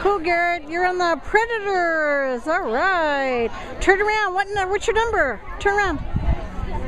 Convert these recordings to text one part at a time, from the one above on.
cool, Garrett. You're on the Predators. All right. Turn around. What? What's your number? Turn around.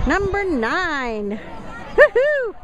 Number nine. Woohoo!